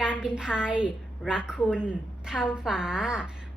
การบินไทย รักคุณ เท่าฟ้า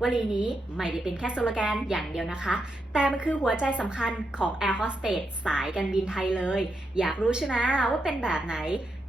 วลีนี้ไม่ได้เป็นแค่สโลแกนอย่างเดียวนะคะ แต่มันคือหัวใจสำคัญของ Air Hostess สายการบินไทยเลย อยากรู้ใช่ไหมว่าเป็นแบบไหน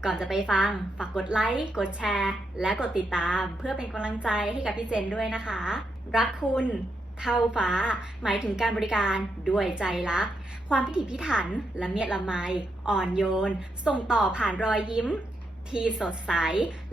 ก่อนจะไปฟัง ฝากกดไลค์ กดแชร์ และกดติดตาม เพื่อเป็นกำลังใจให้กับพี่เจนด้วยนะคะ รักคุณเท่าฟ้า หมายถึงการบริการด้วยใจรัก ความพิถีพิถัน ละเมียดละไม อ่อนโยน ส่งต่อผ่านรอยยิ้ม ที่สดใส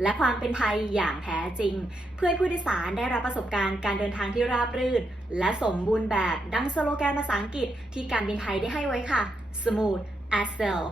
และความเป็นไทยอย่างแท้จริง เพื่อให้ผู้โดยสารได้รับประสบการณ์การเดินทางที่ราบรื่น และสมบูรณ์แบบดังสโลแกนภาษาอังกฤษที่การบินไทยได้ให้ไว้ค่ะ smooth as silk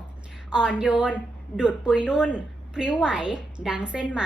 อ่อนโยนดูดปุยนุ่น พริ้วไหว ดังเส้นไหม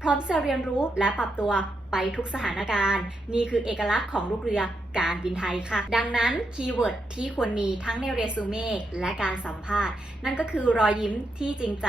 พร้อมจะเรียนรู้และปรับตัวไปทุกสถานการณ์ นี่คือเอกลักษณ์ของลูกเรือการบินไทยค่ะ ดังนั้นคีย์เวิร์ดที่ควรมีทั้งในเรซูเม่และการสัมภาษณ์ นั่นก็คือรอยยิ้มที่จริงใจ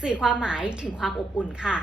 สื่อความหมายถึงความอบอุ่นค่ะ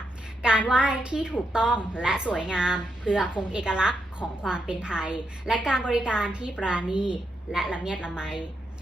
การไหว้ที่ถูกต้องและสวยงาม เพื่อคงเอกลักษณ์ของความเป็นไทย และการบริการที่ปราณีและละเมียดละไม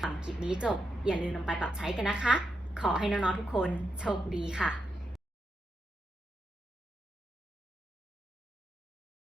ฟังคลิปนี้จบ อย่าลืมนำไปปรับใช้กันนะคะ ขอให้น้องๆทุกคนโชคดีค่ะ